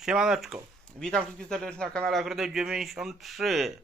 Siemaneczko. Witam wszystkich serdecznie na kanale Agrodek 93.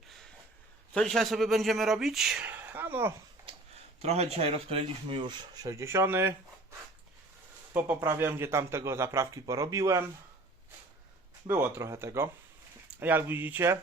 Co dzisiaj sobie będziemy robić? A no, trochę dzisiaj rozkleiliśmy już 60. Popoprawiam, gdzie tam tego zaprawki porobiłem. Było trochę tego. Jak widzicie,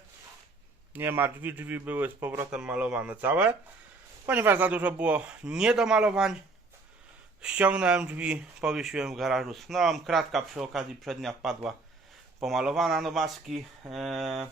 nie ma drzwi, drzwi były z powrotem malowane całe. Ponieważ za dużo było niedomalowań, ściągnąłem drzwi, powiesiłem w garażu snom. Kratka przy okazji przednia wpadła pomalowana no maski. E,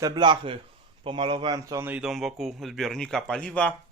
te blachy pomalowałem, co one idą wokół zbiornika paliwa.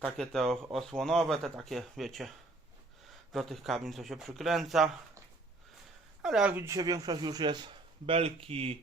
Takie te osłonowe, te takie, wiecie, do tych kabin, co się przykręca. Ale jak widzicie, większość już jest belki,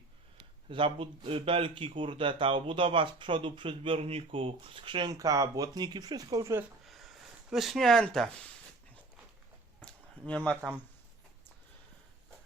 belki, kurde, ta obudowa z przodu przy zbiorniku, skrzynka, błotniki, wszystko już jest wyschnięte. Nie ma tam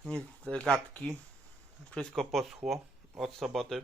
nic gadki. Wszystko poschło od soboty.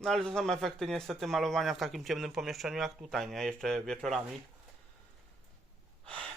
No ale to są efekty niestety malowania w takim ciemnym pomieszczeniu jak tutaj, nie? Jeszcze wieczorami.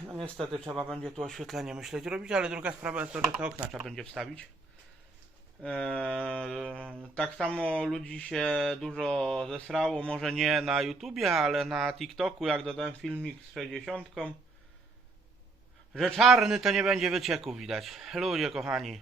No niestety trzeba będzie tu oświetlenie myśleć robić, ale druga sprawa jest to, że te okna trzeba będzie wstawić. Eee, tak samo ludzi się dużo zesrało, może nie na YouTubie, ale na TikToku, jak dodałem filmik z 60 że czarny to nie będzie wycieku widać. Ludzie kochani.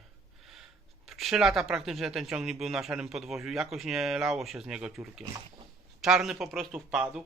Trzy lata praktycznie ten ciągnik był na szarym podwoziu. Jakoś nie lało się z niego ciurkiem. Czarny po prostu wpadł.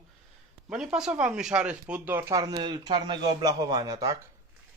Bo nie pasował mi szary spód do czarny, czarnego oblachowania, tak?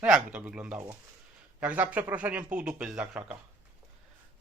No jakby to wyglądało? Jak za przeproszeniem pół dupy z zakrzaka.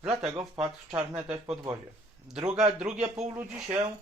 Dlatego wpadł w czarne też podwozie. Druga, drugie pół ludzi się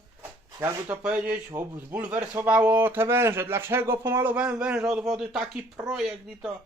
jakby to powiedzieć, zbulwersowało te węże. Dlaczego pomalowałem węże od wody? Taki projekt i to.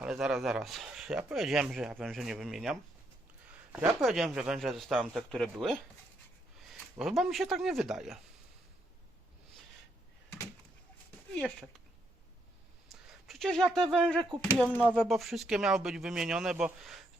Ale zaraz, zaraz. Ja powiedziałem, że ja węże nie wymieniam. Ja powiedziałem, że węże zostałem te, które były. Bo chyba mi się tak nie wydaje. I jeszcze. Przecież ja te węże kupiłem nowe, bo wszystkie miały być wymienione, bo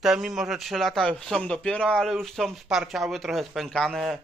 te mimo, że 3 lata są dopiero, ale już są sparciały, trochę spękane.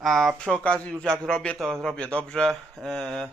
A przy okazji już jak robię, to robię dobrze. E,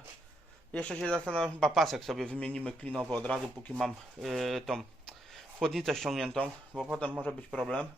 jeszcze się zastanawiam, chyba pasek sobie wymienimy klinowo od razu, póki mam e, tą chłodnicę ściągniętą, bo potem może być problem.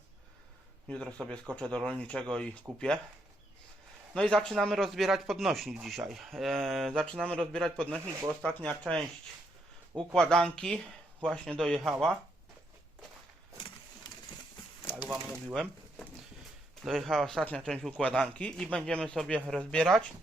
Jutro sobie skoczę do rolniczego i kupię. No i zaczynamy rozbierać podnośnik dzisiaj. E, zaczynamy rozbierać podnośnik, bo ostatnia część układanki właśnie dojechała. Tak wam mówiłem dojechała ostatnia część układanki i będziemy sobie rozbierać.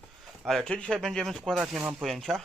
Ale czy dzisiaj będziemy składać, nie mam pojęcia.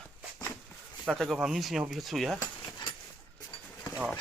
Dlatego Wam nic nie obiecuję. O.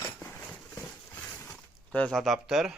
To jest adapter.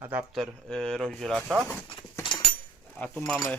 Adapter y, rozdzielacza. A tu mamy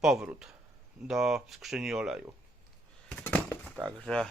powrót do skrzyni oleju. Także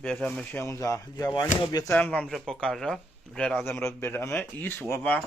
bierzemy się za działanie. Obiecałem Wam, że pokażę że razem rozbierzemy i słowa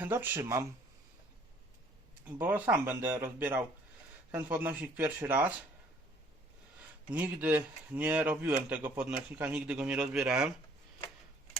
dotrzymam. Bo sam będę rozbierał ten podnośnik pierwszy raz. Nigdy nie robiłem tego podnośnika, nigdy go nie rozbierałem.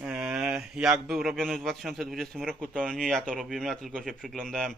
E, Jak był robiony w 2020 roku, to nie ja to robiłem, ja tylko się przyglądałem,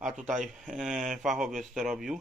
a tutaj e, fachowiec to robił.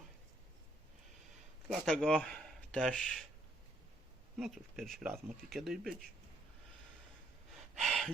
Dlatego też, no cóż, pierwszy raz musi kiedyś być.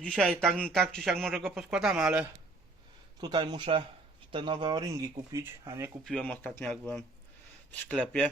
Dzisiaj tak, tak czy siak może go poskładamy, ale tutaj muszę te nowe o-ringi kupić, a nie kupiłem ostatnio jak byłem w sklepie.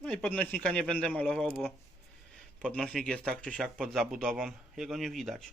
No i podnośnika nie będę malował, bo podnośnik jest tak czy siak pod zabudową, jego nie widać.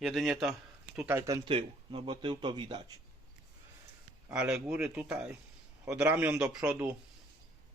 Jedynie to tutaj ten tył, no bo tył to widać. Ale góry tutaj od ramion do przodu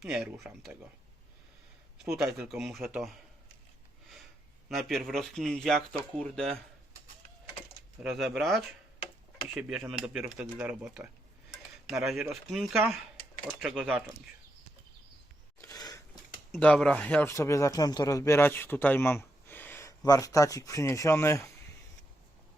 nie ruszam tego. Tutaj tylko muszę to najpierw rozkminić jak to kurde rozebrać i się bierzemy dopiero wtedy za robotę. Na razie rozkminka, od czego zacząć. Dobra, ja już sobie zacząłem to rozbierać. Tutaj mam warsztacik przyniesiony.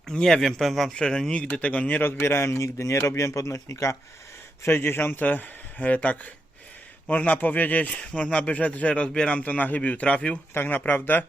Nie wiem, powiem wam szczerze, nigdy tego nie rozbierałem, nigdy nie robiłem podnośnika w 60. E, tak można powiedzieć, można by rzec, że rozbieram to na chybił trafił, tak naprawdę.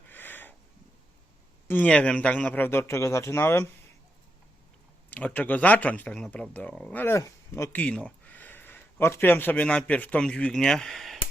Nie wiem tak naprawdę od czego zaczynałem. Od czego zacząć tak naprawdę, ale no kino. Odpiąłem sobie najpierw tą dźwignię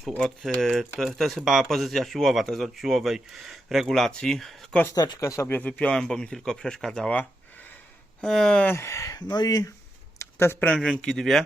prostu od, y, to, to jest chyba pozycja siłowa, to jest od siłowej regulacji. Kosteczkę sobie wypiąłem, bo mi tylko przeszkadzała. E, no i te sprężynki dwie,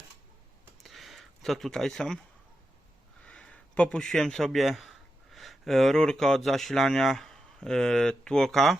co tutaj są. Popuściłem sobie e, rurkę od zasilania tłoka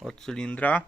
od cylindra.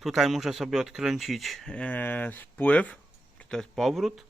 Tutaj muszę sobie odkręcić e, spływ. Czy to jest powrót?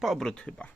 Powrót chyba.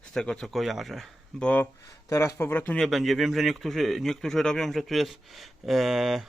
Z tego co kojarzę. Bo teraz powrotu nie będzie. Wiem, że niektórzy, niektórzy robią, że tu jest e,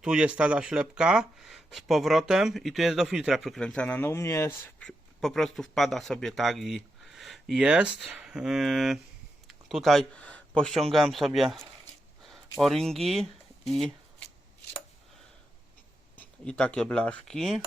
tu jest ta zaślepka z powrotem i tu jest do filtra przykręcana. No u mnie jest po prostu wpada sobie tak i jest. Tutaj pościągałem sobie o-ringi i i takie blaszki.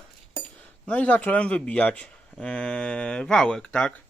No i zacząłem wybijać yy, wałek, tak?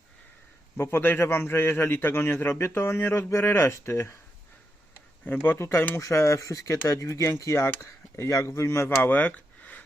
Bo podejrzewam, że jeżeli tego nie zrobię, to nie rozbiorę reszty. Bo tutaj muszę wszystkie te dźwigienki, jak, jak wyjmę wałek,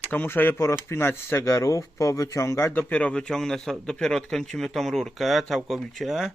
to muszę je porozpinać z segerów, powyciągać, dopiero wyciągnę, dopiero odkręcimy tą rurkę całkowicie,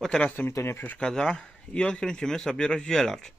bo teraz to mi to nie przeszkadza i odkręcimy sobie rozdzielacz.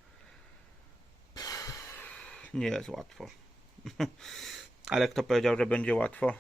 Nie jest łatwo. Ale kto powiedział, że będzie łatwo?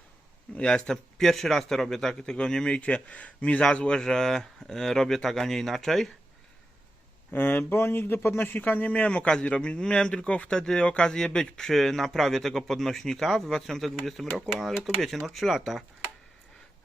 Ja jestem pierwszy raz to robię tak, tego nie miejcie mi za złe, że e, robię tak, a nie inaczej. E, Bo nigdy podnośnika nie miałem okazji robić. Miałem tylko wtedy okazję być przy naprawie tego podnośnika w 2020 roku, ale to wiecie, no 3 lata.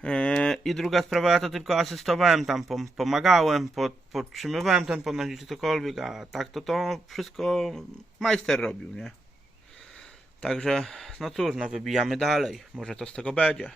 E, I druga sprawa, ja to tylko asystowałem tam, pom- pomagałem, pod, podtrzymywałem ten podnośnik czy cokolwiek, a tak to to wszystko majster robił, nie? Także, no cóż, no wybijamy dalej. Może to z tego będzie.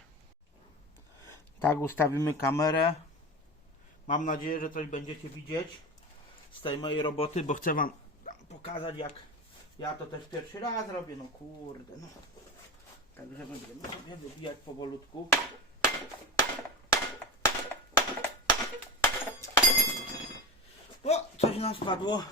Tak, ustawimy kamerę. Mam nadzieję, że coś będziecie widzieć z tej mojej roboty, bo chcę wam pokazać jak ja to też pierwszy raz robię, no kurde, no. Także będziemy sobie wybijać powolutku. O, coś nam spadło.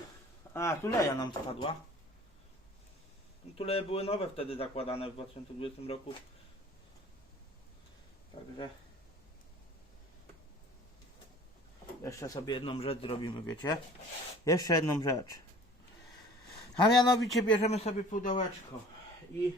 A, tuleja nam spadła. Tuleje były nowe wtedy zakładane w 2020 roku. Także jeszcze sobie jedną rzecz zrobimy, wiecie? Jeszcze jedną rzecz. A mianowicie bierzemy sobie pudełeczko i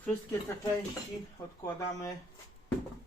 wszystkie te części odkładamy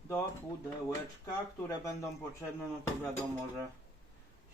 do pudełeczka, które będą potrzebne, no to wiadomo, że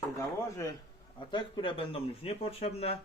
się założy, a te, które będą już niepotrzebne,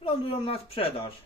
lądują na sprzedaż.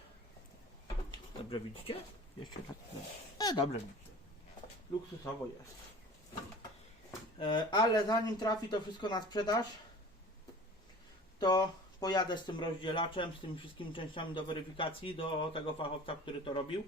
Dobrze widzicie? Jeszcze tak. E, dobrze widzicie. Luksusowo jest. E, ale zanim trafi to wszystko na sprzedaż, to pojadę z tym rozdzielaczem, z tymi wszystkimi częściami do weryfikacji, do tego fachowca, który to robił.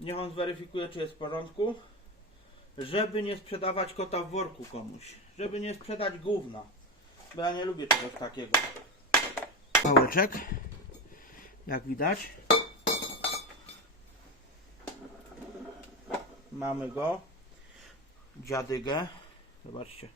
Niech on zweryfikuje, czy jest w porządku, żeby nie sprzedawać kota w worku komuś, żeby nie sprzedać gówna, bo ja nie lubię czegoś takiego. Pałeczek, jak widać. Mamy go. Dziadygę. Zobaczcie.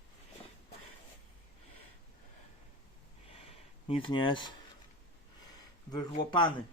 Nic nie jest wyżłopany.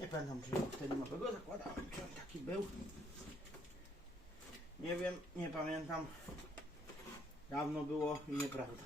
Nie pamiętam, czy wtedy nowego zakładałem, czy on taki był. Nie wiem, nie pamiętam. Dawno było i nieprawda.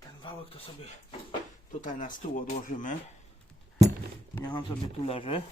Ten wałek to sobie tutaj na stół odłożymy. Niech on sobie tu leży.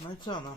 No i co no?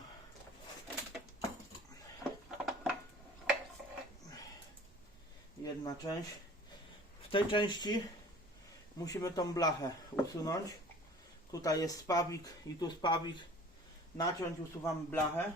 Jedna część. W tej części musimy tą blachę usunąć. Tutaj jest spawik i tu spawik. Naciąć, usuwamy blachę.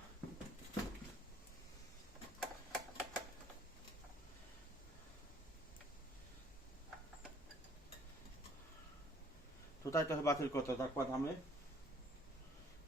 Tutaj to chyba tylko to zakładamy.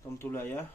Tą tuleję.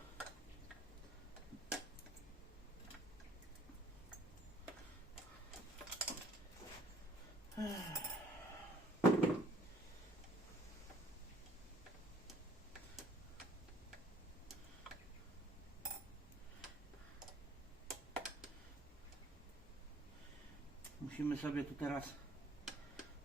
Sobie tu teraz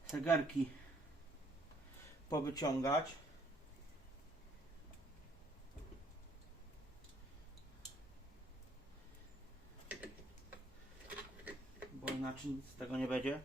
zegarki powyciągać. znaczy nic z tego nie będzie.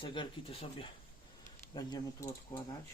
Cegerki to sobie będziemy tu odkładać.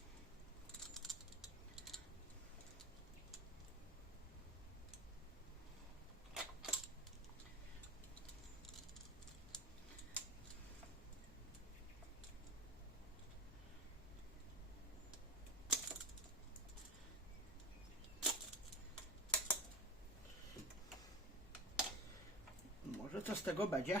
Może co z tego będzie?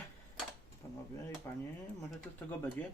Panowie i panie, może co z tego będzie?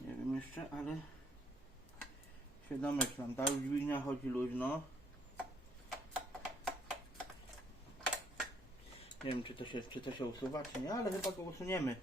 Nie wiem jeszcze, ale się domyślam. Ta już dźwignia chodzi luźno. Nie wiem czy to się, czy to się usuwa, czy nie, ale chyba go usuniemy.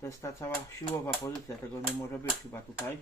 To jest ta cała siłowa pozycja, tego nie może być chyba tutaj.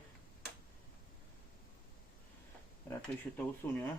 Raczej się to usunie.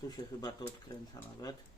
Tu się chyba to odkręca nawet.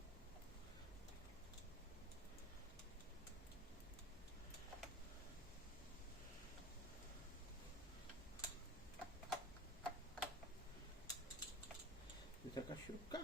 Jest jakaś śrubka?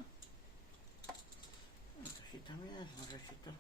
No to się tam jest, może się to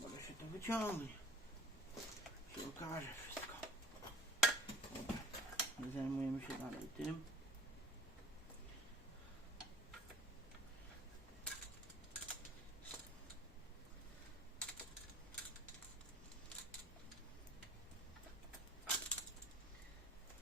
może się to wyciągnie. Się okaże wszystko. Dobra. Zajmujemy się dalej tym.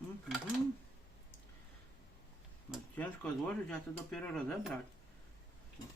Mhm. No, ciężko złożyć, a to dopiero rozebrać.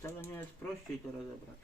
No, Wcale nie jest prościej to rozebrać.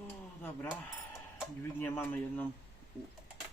O, dobra. Dźwignię mamy jedną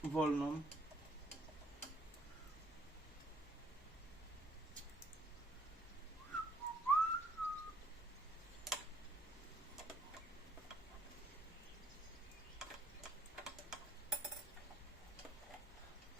wolną.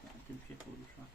Na tym się porusza.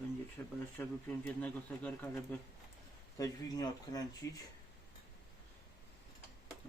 Będzie trzeba jeszcze wypiąć jednego zegarka, żeby tę dźwignię odkręcić.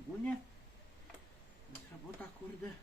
Ogólnie jest robota kurde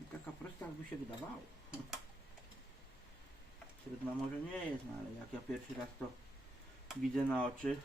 nie taka prosta jakby się wydawało. Trudna może nie jest, no ale jak ja pierwszy raz to widzę na oczy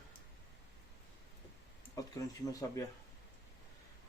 odkręcimy sobie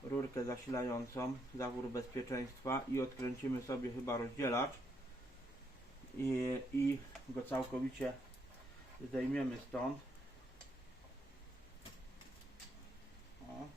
rurkę zasilającą, zawór bezpieczeństwa i odkręcimy sobie chyba rozdzielacz i, i go całkowicie zdejmiemy stąd. O.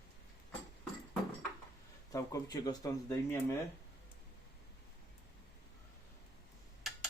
Całkowicie go stąd zdejmiemy.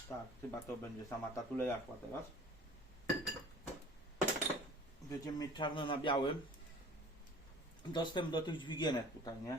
Tak, chyba to będzie sama ta tulejachła teraz. Będziemy mieć czarno na białym dostęp do tych dźwigienek tutaj, nie?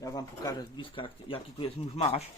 Ja wam pokażę z bliska jak, jaki tu jest już masz.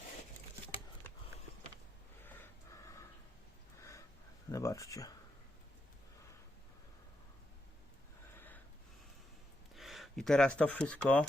Zobaczcie. I teraz to wszystko,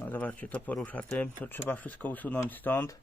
no zobaczcie, to porusza tym, to trzeba wszystko usunąć stąd,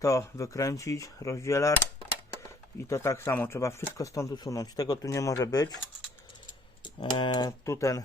to wykręcić, rozdzielać i to tak samo, trzeba wszystko stąd usunąć, tego tu nie może być. E, tu ten y,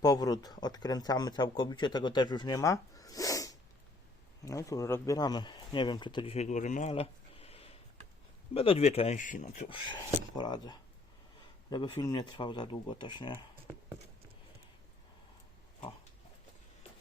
powrót odkręcamy całkowicie, tego też już nie ma. No i cóż, rozbieramy. Nie wiem, czy to dzisiaj złożymy, ale będą dwie części, no cóż, poradzę. Żeby film nie trwał za długo też, nie?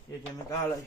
Jedziemy dalej.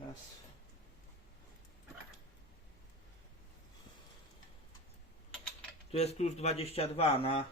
Raz. Tu jest klucz 22 na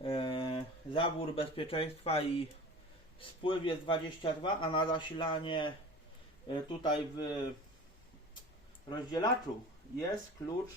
e, zawór bezpieczeństwa i spływ jest 22, a na zasilanie e, tutaj w rozdzielaczu jest klucz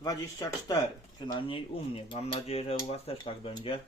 24, przynajmniej u mnie. Mam nadzieję, że u Was też tak będzie.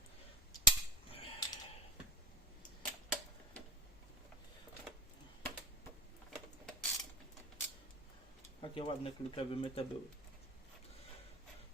Takie ładne klucze wymyte były.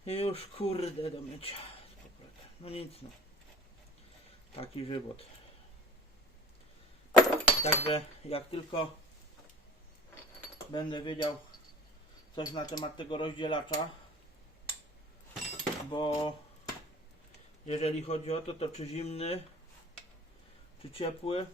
I już kurde do mycia. No nic no. Taki żywot. Także jak tylko będę wiedział coś na temat tego rozdzielacza, bo jeżeli chodzi o to, to czy zimny, czy ciepły,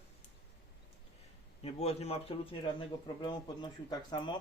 nie było z nim absolutnie żadnego problemu, podnosił tak samo.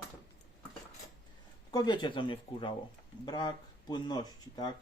Tylko wiecie co mnie wkurzało? Brak płynności, tak?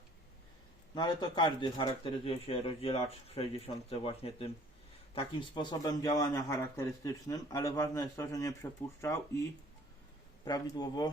No ale to każdy charakteryzuje się rozdzielacz w 60 właśnie tym takim sposobem działania charakterystycznym, ale ważne jest to, że nie przepuszczał i prawidłowo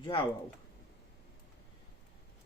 działał.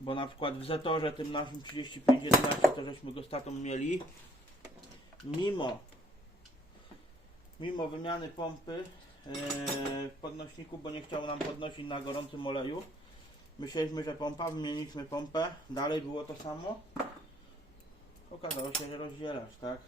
Bo na przykład w Zetorze tym naszym 3511 to żeśmy go z tatą mieli mimo mimo wymiany pompy podnośniku, bo nie chciał nam podnosić na gorącym oleju. Myśleliśmy, że pompa, wymieniliśmy pompę dalej było to samo. Okazało się, że rozdzielacz, tak?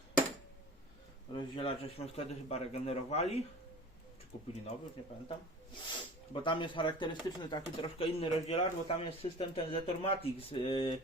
Rozdzielacz żeśmy wtedy chyba regenerowali czy kupili nowy, już nie pamiętam. Bo tam jest charakterystyczny taki troszkę inny rozdzielacz, bo tam jest system ten Zetormatix. Yy,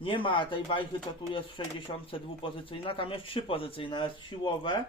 nie ma tej wajchy, co tu jest w 62 pozycyjna, tam jest 3 pozycyjna, jest siłowe,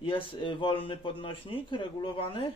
jest y, wolny podnośnik regulowany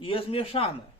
i jest mieszane.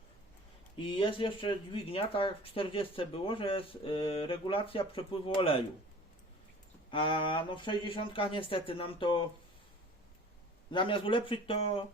I jest jeszcze dźwignia, tak jak w 40 było, że jest y, regulacja przepływu oleju. A no w 60 niestety nam to zamiast ulepszyć to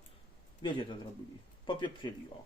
wiecie co zrobili. Popieprzyli o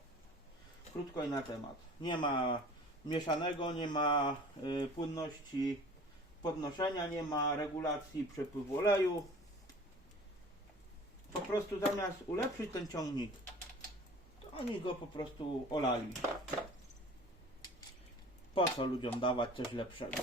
krótko i na temat. Nie ma mieszanego, nie ma y, płynności podnoszenia, nie ma regulacji przepływu oleju. Po prostu zamiast ulepszyć ten ciągnik, to oni go po prostu olali. Po co ludziom dawać coś lepszego?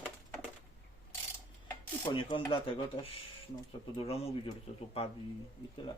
I poniekąd dlatego też, no co tu dużo mówić, że tu padł i, i tyle.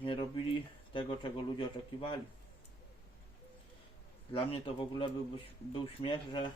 Nie robili tego, czego ludzie oczekiwali. Dla mnie to w ogóle był, był śmiech, że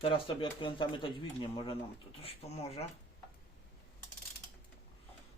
teraz sobie odkręcamy te dźwignię, może nam to coś pomoże.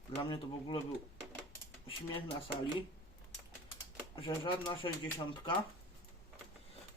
Dla mnie to w ogóle był śmiech na sali, że żadna 60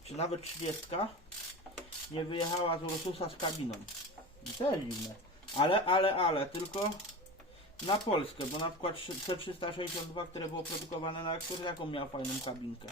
czy nawet 30 nie wyjechała z Ursusa z kabiną. I to jest dziwne. Ale, ale, ale, tylko na Polskę, bo na przykład C362, które było produkowane na eksport, jaką miał fajną kabinkę.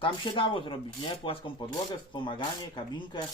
Tam się dało zrobić, nie? Płaską podłogę, wspomaganie, kabinkę.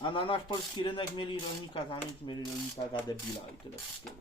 A na nasz polski rynek mieli rolnika za mieli rolnika za i tyle wszystkiego.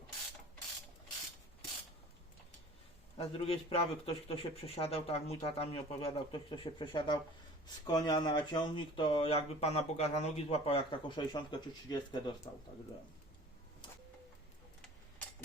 A z drugiej sprawy, ktoś kto się przesiadał, tak mój tata mi opowiadał, ktoś kto się przesiadał z konia na ciągnik, to jakby Pana Boga za nogi złapał, jak taką 60 czy 30 dostał, także...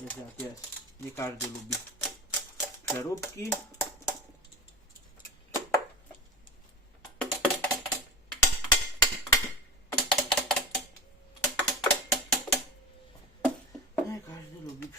Jest jak jest. Nie każdy lubi przeróbki.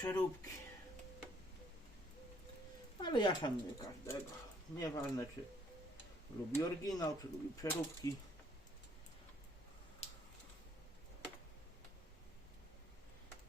Przeróbki. Ale ja szanuję każdego. Nieważne czy lubi oryginał, czy lubi przeróbki.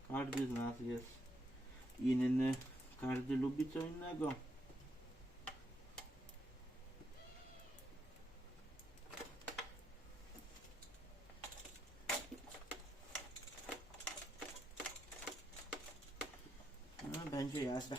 Każdy z nas jest inny. Każdy lubi co innego. No, będzie jazda.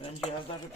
Będzie jazda, żeby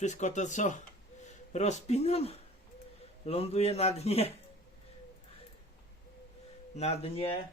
Wszystko to co rozpinam ląduje na dnie. Na dnie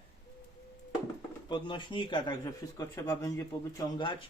podnośnika, także wszystko trzeba będzie powyciągać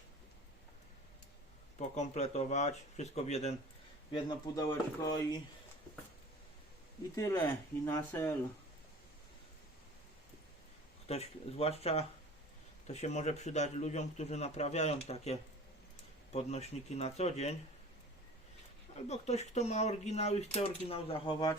pokompletować wszystko w jeden w jedno pudełeczko i i tyle. I na sel ktoś zwłaszcza to się może przydać ludziom, którzy naprawiają takie podnośniki na co dzień albo ktoś, kto ma oryginał i chce oryginał zachować.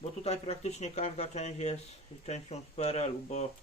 Bo tutaj praktycznie każda część jest częścią z PRL-u, bo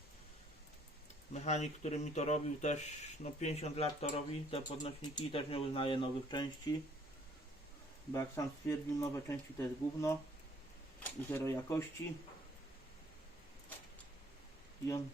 mechanik, który mi to robił też no 50 lat to robi, te podnośniki też nie uznaje nowych części. Bo jak sam stwierdził, nowe części to jest gówno i zero jakości. I on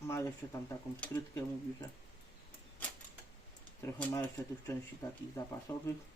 ma jeszcze tam taką skrytkę, mówi, że trochę ma jeszcze tych części takich zapasowych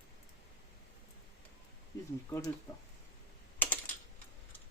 i z nich korzysta.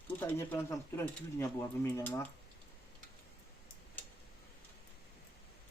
Tutaj nie pamiętam, któraś dźwignia była wymieniona,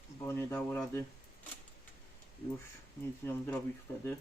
bo nie dało rady już nic z nią zrobić wtedy.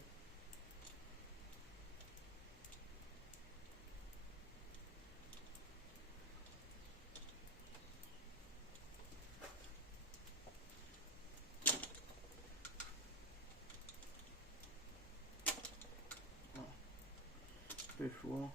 Wyszło.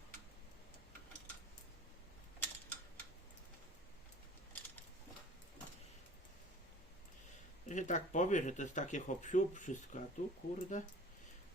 To się tak powie, że to jest takie hop wszystko, a tu kurde.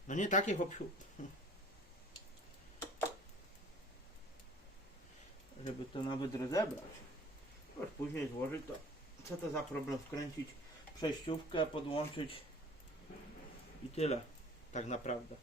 No nie takie hop Żeby to nawet rozebrać. Już później złożyć to. Co to za problem wkręcić przejściówkę, podłączyć i tyle. Tak naprawdę.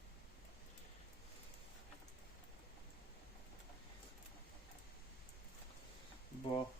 Bo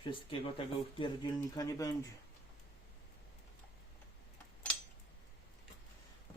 wszystkiego tego pierdzielnika nie będzie.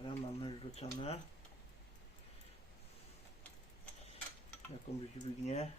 Dobra, mamy rzucone. Jakąś dźwignię.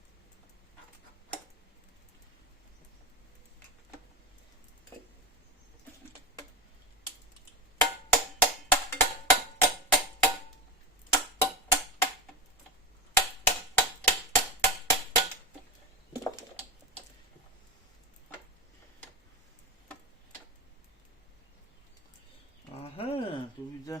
Tu widzę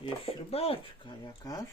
jest śrubaczka jakaś.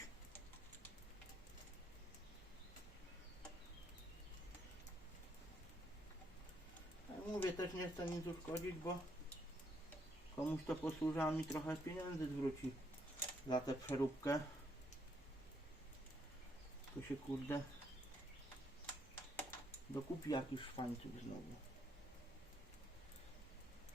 Jak mówię, też nie chcę nic uszkodzić, bo komuś to posłuży, a mi trochę pieniędzy zwróci za tę przeróbkę. Tu się kurde dokupi jakiś szwańców znowu.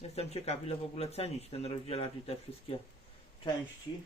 Jestem ciekaw, ile w ogóle cenić ten rozdzielacz i te wszystkie części,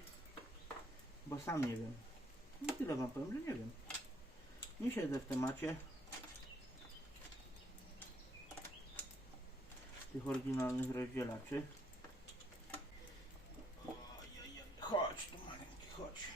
bo sam nie wiem. I tyle wam powiem, że nie wiem. Nie siedzę w temacie tych oryginalnych rozdzielaczy. Chodź tu maleńki, chodź.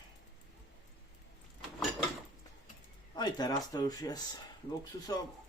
No i teraz to już jest luksusowo.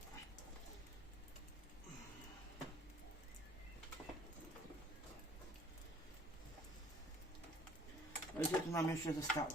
No i co tu nam jeszcze zostało?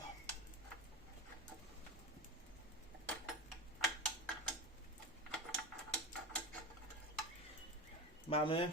Mamy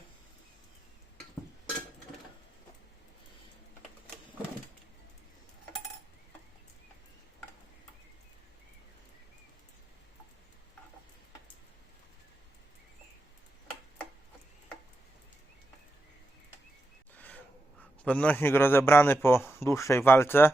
Podnośnik rozebrany po dłuższej walce.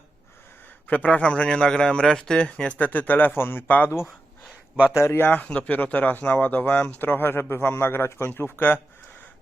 Przepraszam, że nie nagrałem reszty. Niestety telefon mi padł. bateria. Dopiero teraz naładowałem trochę, żeby Wam nagrać końcówkę.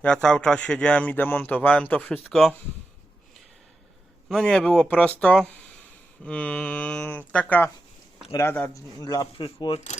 Ja cały czas siedziałem i demontowałem to wszystko. No nie było prosto. Mm, taka rada dla przyszłości,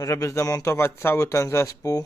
żeby zdemontować cały ten zespół.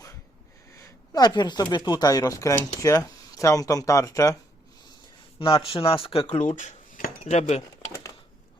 Najpierw sobie tutaj rozkręćcie całą tą tarczę na trzynastkę klucz, żeby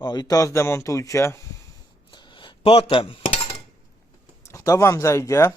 o i to zdemontujcie. Potem to wam zejdzie,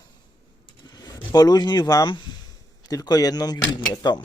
poluźni wam tylko jedną dźwignię, tą.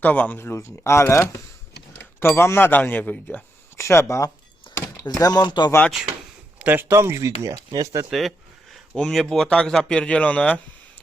To wam zluźni, ale to wam nadal nie wyjdzie. Trzeba zdemontować też tą dźwignię. Niestety u mnie było tak zapierdzielone,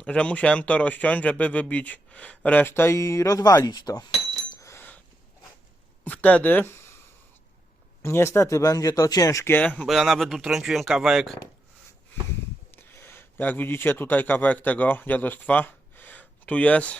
że musiałem to rozciąć, żeby wybić resztę i rozwalić to. Wtedy niestety będzie to ciężkie, bo ja nawet utrąciłem kawałek jak widzicie tutaj kawałek tego dziadostwa. Tu jest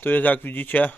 tu jest jak widzicie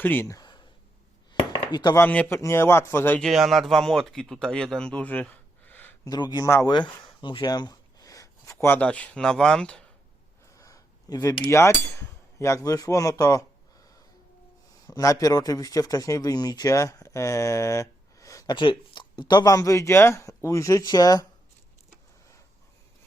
clean. I to wam nie, nie łatwo zajdzie. Ja na dwa młotki tutaj jeden duży, drugi mały musiałem wkładać na wand i wybijać. Jak wyszło, no to najpierw oczywiście wcześniej wyjmijcie. E, znaczy, to wam wyjdzie, ujrzycie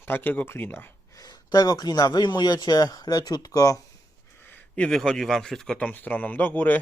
takiego klina. Tego klina wyjmujecie leciutko i wychodzi wam wszystko tą stroną do góry.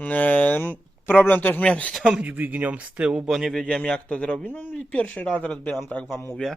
Em, Problem też miałem z tą dźwignią z tyłu, bo nie wiedziałem jak to zrobić. No pierwszy raz rozbieram, tak wam mówię.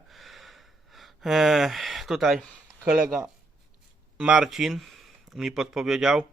E, tutaj kolega Marcin mi podpowiedział,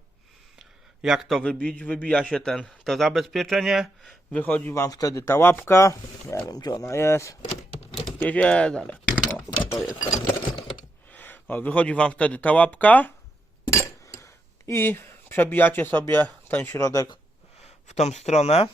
jak to wybić. Wybija się ten, to zabezpieczenie. Wychodzi wam wtedy ta łapka. Nie wiem gdzie ona jest. Gdzieś jest, ale o, chyba to jest. O, wychodzi wam wtedy ta łapka i przebijacie sobie ten środek w tą stronę.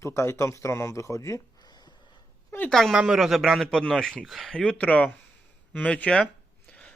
Tutaj tą stroną wychodzi. No i tak mamy rozebrany podnośnik. Jutro mycie,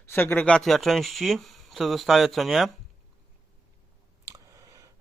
segregacja części, co zostaje, co nie.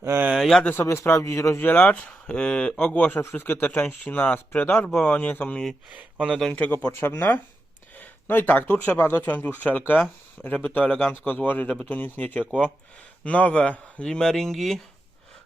E, jadę sobie sprawdzić rozdzielacz. E, ogłoszę wszystkie te części na sprzedaż, bo nie są mi one do niczego potrzebne. No i tak, tu trzeba dociąć uszczelkę, żeby to elegancko złożyć, żeby tu nic nie ciekło. Nowe zimmeringi.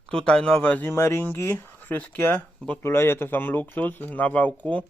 Tutaj nowe zimmeringi. Wszystkie, bo tu leje to są luksus na wałku.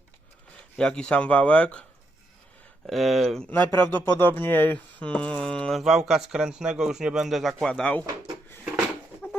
Jak i sam wałek. Yy, najprawdopodobniej mm, wałka skrętnego już nie będę zakładał. No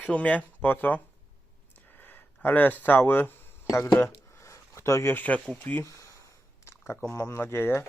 w sumie po co? Ale jest cały, także ktoś jeszcze kupi. Taką mam nadzieję.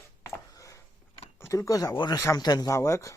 Tylko założę sam ten wałek.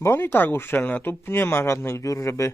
Bo on i tak uszczelna. Tu nie ma żadnych dziur, żeby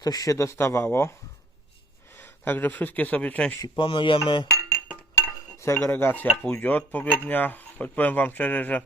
coś się dostawało. Także wszystkie sobie części pomyjemy. Segregacja pójdzie odpowiednia. Choć powiem wam szczerze, że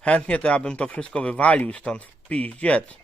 chętnie to ja bym to wszystko wywalił stąd w piździec.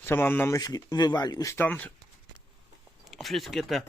Co mam na myśli? Wywalił stąd wszystkie te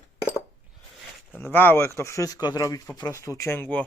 ten wałek, to wszystko zrobić po prostu cięgło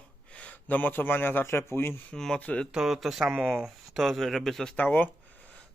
do mocowania zaczepu i moc, to, to samo to, żeby zostało.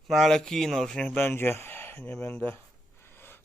No ale kino już nie będzie, nie będę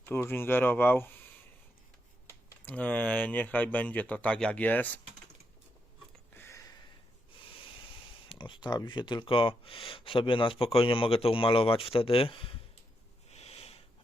tu już ingerował. E, niechaj będzie to tak jak jest. Ustawi się tylko sobie na spokojnie mogę to umalować wtedy.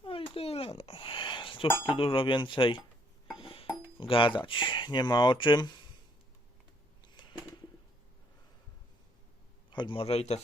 No i tyle. No. Cóż tu dużo więcej gadać. Nie ma o czym. Choć może i te...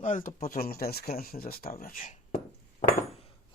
No ale to po co mi ten skrętny zostawiać?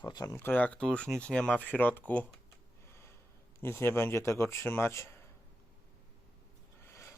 Po co mi to, jak tu już nic nie ma w środku? Nic nie będzie tego trzymać.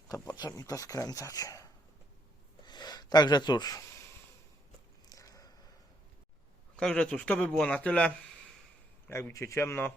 To po co mi to skręcać? Także cóż. Także cóż, to by było na tyle. Jak widzicie ciemno.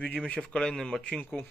Widzimy się w kolejnym odcinku.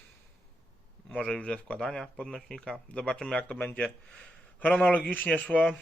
Może już ze składania podnośnika. Zobaczymy jak to będzie chronologicznie szło.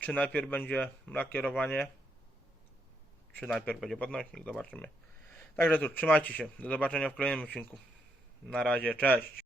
Czy najpierw będzie lakierowanie, czy najpierw będzie podnośnik. Zobaczymy. Także cóż, trzymajcie się. Do zobaczenia w kolejnym odcinku. Na razie, cześć.